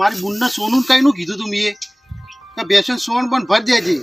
મારી બુનને સોનું કઈનું કીધું તું મેં કે બેસન સોન પણ ભર દેજે.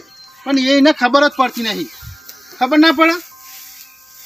પણ એને ખબર જ પડતી નહીં. ખબર ના પડે?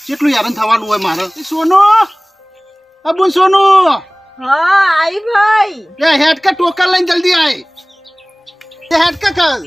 કેટલું હેરાન થવાનું હોય મારે? સોનો? સોનું સોનો. હા આઈ ભાઈ. એ હેડ કે ટોકર લઈને જલ્દી આય. એ હેડ કે કર.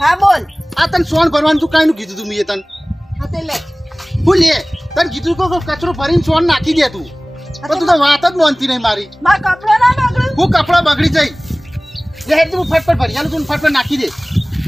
હા બોલ. આ તને સોન ભરવાનું તું કઈનું કીધું તું મેં તને? હા તે લે. હું લે. તને કીધું કો કચરો ભરીને સોન નાખી દે તું. પણ તું તો વાત જ માનતી નહીં મારી. મારા કપડાં ના બગડ્યું હું બગડી લે હેડ તું ફટફટ ભરી. આલું તું ફટફટ નાખી દે.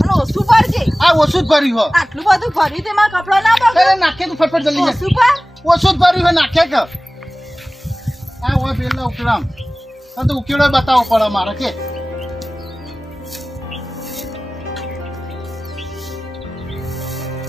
અને ઓછું ભરજે. આ ઓછું જ ભર્યું હો. આટલું બધું ભર્યું તે માં કપડો ના અરે નાખે તું ફટફટ જલ્દી જા. ઓછું ભર. ઓછું જ ભર્યું હો નાખે કે. આ હોય બેલા ઉકેલામ તને તો ઉકેડો બતાવવો પડે મારે કે.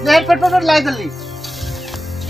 લે હેડ ફટફટ લાય જલ્દી.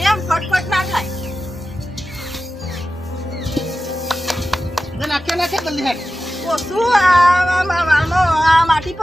એમ ફટફટ ના થાય? નાખે નાખે જલ્દી હેડ.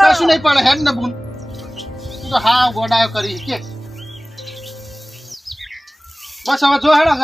કશું નહીં પડે હેડ ને બુન તું તો હા ગોડાયો કરી કે. બસ હવે જો હેડા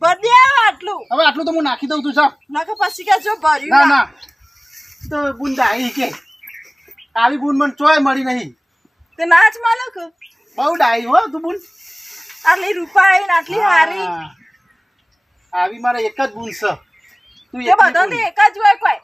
ભર આટલું. હવે આટલું તો હું નાખી દઉં તું જા. નાખો પછી કે જો ભર્યું ના તો બુન ડાહી કે. આવી બુન મને ચોય મળી નહીં. તે ના જ માલક બહુ ડાહી હો તું બુન આટલી રૂપાઈ આટલી હારી. આવી મારે એક જ બુન છે. તું એ બધો એકલી એક જ હોય કોઈ.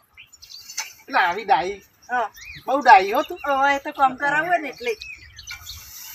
એટલે આવી ડાઈ. હા. બહુ ડાઈ હો તું. હવે તો કામ કરાવું ને એટલે.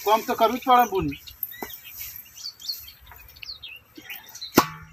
કામ તો કરવું જ પડે બુન.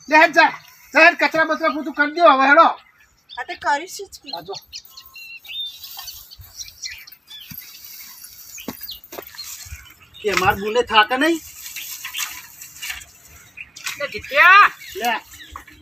લે જા. જા કચરા બચરા પૂતું કરી દો હવે હેડો. આ તે કરીશ જ આજો આ જો. કે માર બુને થાકે નહીં? લે લે.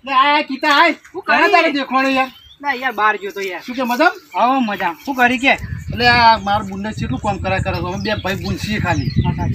આ કીતા આય હું કરી? તારે દેખવાનો યાર? ના યાર બહાર ગયો તો યાર. શું કે મજા આવો મજા શું કરી કે? એટલે આ મારું બુનને કેટલું કામ કરાય કરે અમે બે ભાઈ બુન છીએ ખાલી. હા,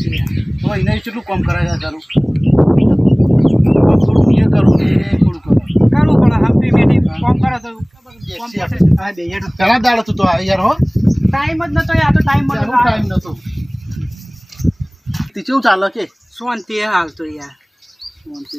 તો એને કેટલું કામ કરાય તારું. થોડું એ કરું એ થોડું કરું. કરવું હંપી બેટી કોમ કરે તો. હા. ઘણા દાડા તું તો યાર હો. ટાઈમ જ નતો યાર તો ટાઈમ મળે ટાઈમ નતો. તી કેવું ચાલે કે? શાંતિ હાલ તો યાર.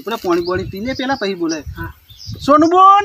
પેલા પાણી બોણી પીને પેલા પછી બોલે હા. સોનું બોન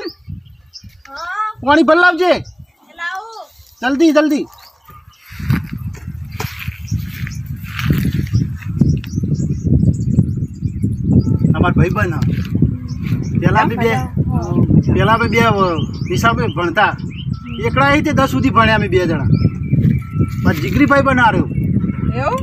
હા. પાણી ભર લાવજે. જલ્દી જલ્દી. અમારા ભાઈ બન પેલા બી બે પેલા બી બે હિસાબે ભણતા. એકડા અહીં તે દસ સુધી ભણ્યા અમે બે જણા. બસ જીગરી ભાઈ બના એવું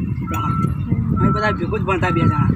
અમે બધા ભેગું જ ભણતા બે જણા.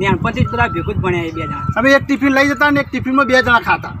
નાનપણથી જ બધા ભેગું જ ભણ્યા એ બે જણા. અમે એક ટિફિન લઈ જતા ને એક ટિફિનમાં બે જણા ખાતા.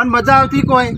અને મજા આવતી કોઈ.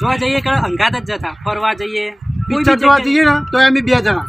જોવા જઈએ કે અંગાત જ જતા. ફરવા જઈએ. પિક્ચર જોવા જઈએ ને તો અમે બે જણા.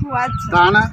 શું વાત છે? તાણા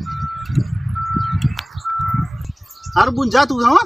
હારું બુન જા તું હો.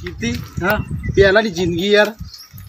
કીર્તિ હા. પહેલાની જિંદગી યાર.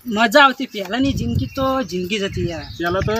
મજા આવતી. પહેલાની જિંદગી તો જિંદગી જ હતી યાર. પહેલા તો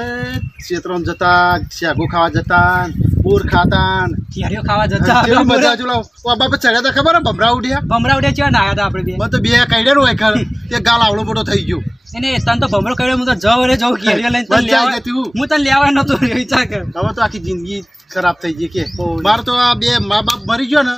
ક્ષેત્રમાં જતા શેગો ખાવા જતા પૂર ખાતા. કેરીઓ ખાવા જતા. મજા લો બાપા ચડ્યા હતા ખબર? ભમરા ઉડ્યા. ભમરાવડે ચેવા નાયા હતા આપણે બે. તો બે કઈડેર હોય ખર તે ગાલ આવડો મોટો થઈ ગયો. એને તને તો ભમરો કર્યો હું તો જવ રે જવ કેરીઓ લઈને તને લેવા હું. તને લેવા નતો વિચાર કર. હવે તો આખી જિંદગી ખરાબ થઈ ગઈ કે. માર તો આ બે મા બાપ મરી ગયો ને.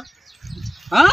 હા?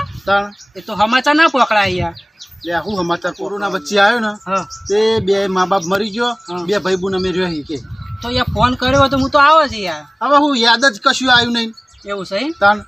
એ તો સમાચાર ના પકડાય યાર. લે હું સમાચાર કોરોના વચ્ચે આવ્યો ને તે બે મા બાપ મરી ગયો બે ભાઈ બુન અમે રહી કે. તો યાર ફોન કર્યો તો હું તો આવો જ યાર. હવે હું યાદ જ કશું આવ્યું નહીં. એવું છે? તાણ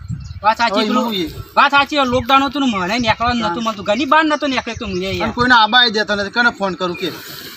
વાત સાચી. વાત સાચી લોકડાઉન હતું ને મને નીકળવાનું નતું મળતું ઘણી બહાર નતું નીકળે તો મને કોઈને આબાઈ દેતા નથી કને ફોન કરું કે?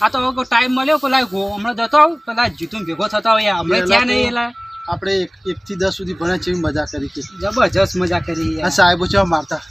આ તો ટાઈમ મળ્યો પેલા હમણાં જતો આવું પેલા જીતું ભેગો થતા હોય હમણાં ત્યાં નહીં એલા. આપણે એક એક થી દસ સુધી ભણે છે એવી મજા કરી છે. જબરજસ્ત મજા કરી સાહેબો છે મારતા?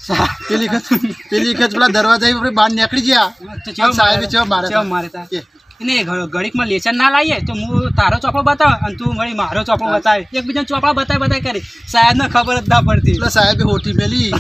પેલી વખત પેલી વખત પેલા દરવાજા આપણે બહાર નીકળી ગયા. સાહેબ છે સાહેબે ચેવા મારે મારે તા. કે એને ઘડીકમાં લેસન ના લાવીએ તો હું તારો ચોપડો બતાવ અને તું મળી મારો ચોપડો બતાવે. એકબીજાને ચોપડા બતાવી બતાવી કરી. સાહેબને ખબર જ ના પડતી. એટલે સાહેબે હોટી મેલી.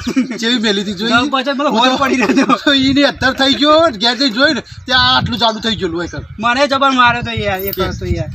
જેવી મેલી હતી જોઈ. પછી મને હોર પડી રહ્યો એની અત્તર થઈ ગયો. ઘેર જઈ જોઈ ને ત્યાં આટલું ચાલુ થઈ ગયેલું હોય કર મને જબર માર્યો તો યાર એક તો યાર.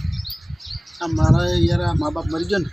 આ મારા યાર આ મા બાપ મરી ગયો ને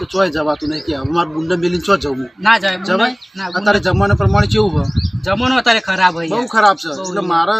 તો ચોય જવાતું નહીં કે હવે મારા બુંડા મેલીને ચો જવું. ના જાય જવાય? અત્યારે જમવાના પ્રમાણે કેવું હોય? જમવાનો અત્યારે ખરાબ હોય બહુ ખરાબ છે. એટલે મારે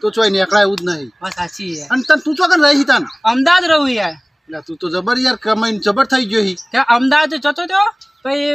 તો ચોય નીકળાય એવું જ નહીં. વાત સાચી યાર અને તને તું ચોકન રહી તાન અમદાવાદ રહું યાર. એટલે તું તો જબર યાર કમાઈને જબર થઈ ગયો હી. ત્યાં અમદાવાદ જતો તો પછી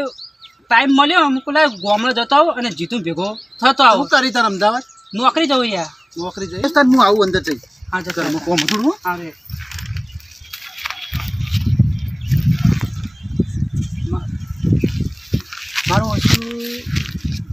ટાઈમ મળ્યો અમુક ગામડે જતો આવું અને જીતું ભેગો થતો આવું. કરી તાર અમદાવાદ? નોકરી જવું યાર. નોકરી જઈશ તાર હું આવું અંદર જઈ. હા જતો કોમ હતું હો. અરે મારું ઓછું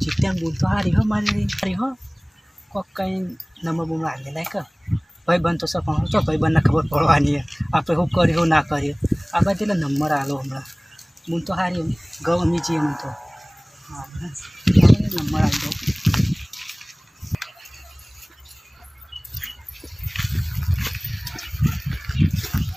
જીત્યાન બોલતો હારી હો મારી હારી હો. કોક કંઈ નંબર બુમ લાગે લાયક. ભાઈ બંધ તો પણ ચો ભાઈ બંધને ખબર પડવાની. આપણે શું કર્યું ના કર્યું? આ બાજુ એટલે નંબર આલો હમણાં. હું તો હારી ગમી છીએ હું તો નંબર આવી દો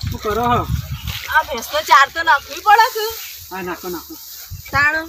શું કરો હો? આ ભેંસનો ચાર તો નાખવી પડે કે હા નાખો નાખો. તાણ.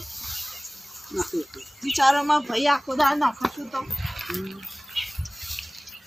નાખો બિચારામાં ભાઈ આખો દાળ નાખશું તો.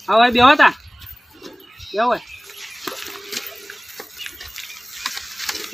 હવે બે હતા બે હોય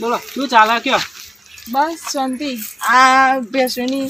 બોલો શું ચાલે કયો? બસ શાંતિ. આ ભેંસોની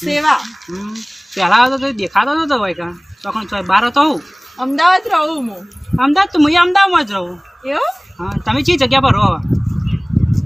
સેવા. હમ. પહેલા તો દેખાતો નતો ભાઈ કાં. તখন તો બાર હતો હું. અમદાવાદ રહું હું. અમદાવાદ તો હું અમદાવાદમાં જ રહું. એવું? હા તમે કઈ જગ્યા પર રહો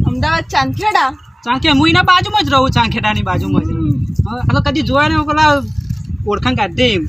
અમદાવાદ ચાંદખેડા. ચાંખે હું એના બાજુમાં જ રહું ચાંખેડાની બાજુમાં જ. આ તો કદી જોયા ને પેલા ઓળખાણ કાઢી એમ.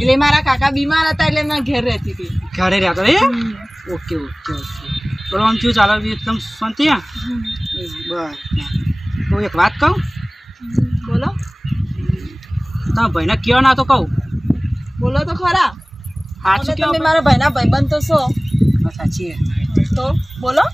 એટલે મારા કાકા બીમાર હતા એટલે મેં ઘેર રહેતી હતી. ઘરે રહ્યા હતા એ ઓકે ઓકે ઓકે. બોલો આમ શું ચાલે બી એકદમ શાંતિ બસ હું. એક વાત કહું? બોલો. તમે ભાઈને કયો ના તો કહું? બોલો તો ખરા. સાચું તમે મારા ભાઈના ભાઈબંધ તો છો. સાચી હે. તો બોલો.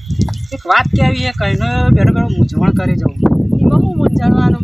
એક વાત કહેવી એ કહીને બેઠો બેડો મૂંઝવણ કરી જાઉં એમાં હું મૂંઝાણવાનું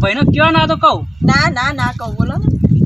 બોલી નો કયો ના તો કહું. ના ના ના કહું બોલો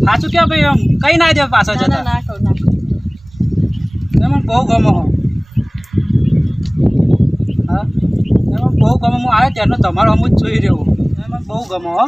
સાચું કયો ભાઈ આમ? કઈ ના દે પાછો જતા? ના કહું ના એમાં બહુ ગમો હો. હા? એમાં બહુ ગમો હું આવે ત્યારનો તમારો અમુક જોઈ રહ્યો એમાં બહુ ગમો હો.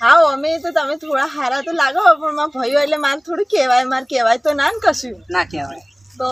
હા અમે તો તમે થોડા હારા તો લાગો પણ મારા ભાઈઓ એટલે મારે થોડું કહેવાય મારે કહેવાય તો ના ને કશું. ના કહેવાય. તો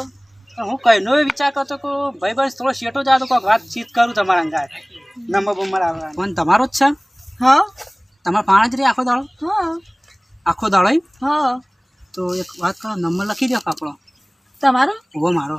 હું કઈનો એ વિચાર કરતો કે ભાઈ ભાઈ થોડો શેટો જાતો કોઈક વાતચીત કરું તમારા અંગાર. નંબર બંબર આવે ફોન તમારો જ છે? હા. તમારા પાણા જ રહી આખો દાડો? હા. આખો દાડો એમ? હા. તો એક વાત કરો નંબર લખી દો આપણો તમારો? ઊભો મારો.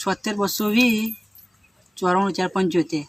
છોતેર બસો વીસ ચોરાણું ચાર પંચોતેર.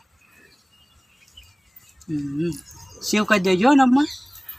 સેવ કરી દેજો નંબર.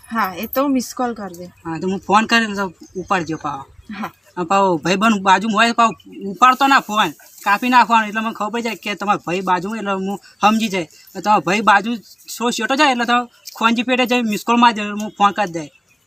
હા એ તો મિસ કોલ કરી હા તો હું ફોન કરીને તો ઉપાડજો પાવ. હા. પાવ ભાઈ બન બાજુમાં હોય પાવ ઉપાડતો ના ફોન કાપી નાખવાનો એટલે મને ખબર પડી જાય કે તમારા ભાઈ બાજુ એટલે હું સમજી જાય. તમારા ભાઈ બાજુ શો શેટો જાય એટલે તમે ખોંજી પેટે જઈ મિસ કોલમાં દે હું ફોન કરી દે.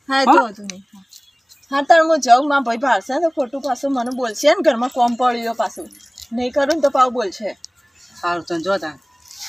હા તો હતું નહીં. હા. તાર હું જાઉં માં ભાઈ ભાળશે ને તો ખોટું પાછું મને બોલશે ને ઘરમાં કોમ પડ્યો પાછું. નહીં કરું ને તો પાવ બોલશે. સારું તને જો તા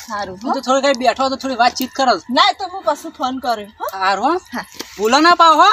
સારું હું તો થોડી કઈ બેઠો તો થોડી વાતચીત કરો ના તો હું પાછું ફોન કર્યો હો. સારું હો. હા. ભૂલો ના પાવ હો.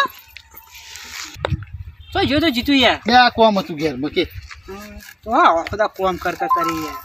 તો જો તો જીતું યાર? બે આ કોમ હતું ઘેર મૂકે તો હા બધા કોમ કર કર કરી યાર.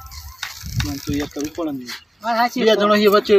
મને તો એ કરવું પડે ને. સાચી બે જણો એ વચ્ચે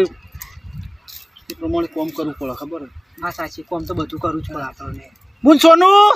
એ પ્રમાણે કોમ કરવું પડે ખબર હે? હા સાચી. કોમ તો બધું કરવું જ પડે આપણને. બોલ સોનું!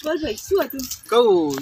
બોલ ભાઈ શું હતું? કહું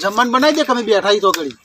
જમવાનું બનાવી દે કે અમે બેઠા તો ઘડી?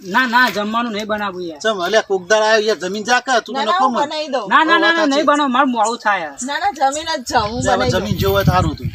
ના ના જમવાનું નહીં બનાવું યાર. ચમ અલે કોકદાર આવ્યો યાર જમીન જાકા તું ના ના નકો મત. બનાવી દઉં. ના ના ના ના, નહીં બનાવ મારું મોળું થાય યાર. ના ના જમીન જ જાઉં બનાવી જમીન જોવે થારું તું.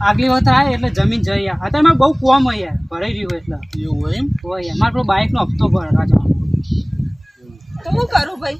આગલી વખત આવે એટલે જમીન જઈ યાર અત્યારે મારે બહુ કોમ હોય યાર ભરાઈ રહ્યું એટલે. એવું હોય એમ? હોય યાર મારો બાઇક બાઇકનો હપ્તો ભરવા જવાનો તો હું કરું ભાઈ?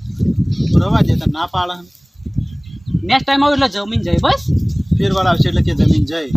રવા દે ના પાડે. નેક્સ્ટ ટાઈમ આવું એટલે જમીન જાય બસ. ફેરવાર આવશે એટલે કે જમીન જઈ.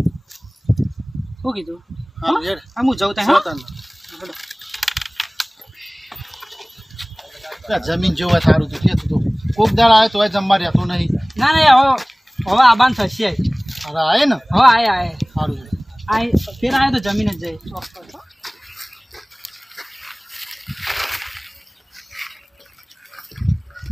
શું કીધું? હા હું જઉં ત્યાં હા. જમીન જેવું હોય તો કેતું તું કોકદાર આવે તો જમવા રહેતો નહીં. ના ના હવે હવે આબાન થશે. અરે આવે ને? હવે આય આય. સારું. આય ફેર આવે તો જમીન જ જાય.